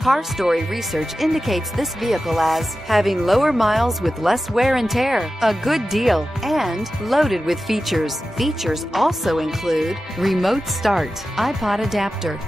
CarStory research indicates this vehicle as having lower miles with less wear and tear, a good deal, and loaded with features. Features also include remote start, iPod adapter,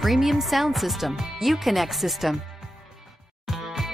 premium sound system, Uconnect system.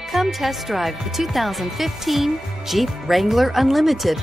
Come test drive the 2015 Jeep Wrangler Unlimited.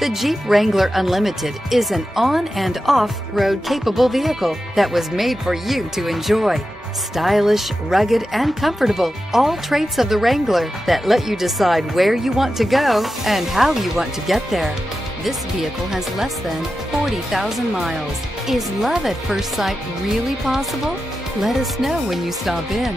The Jeep Wrangler Unlimited is an on and off road capable vehicle that was made for you to enjoy. Stylish, rugged, and comfortable. All traits of the Wrangler that let you decide where you want to go and how you want to get there. This vehicle has less than 40,000 miles. Is love at first sight really possible? Let us know when you stop in.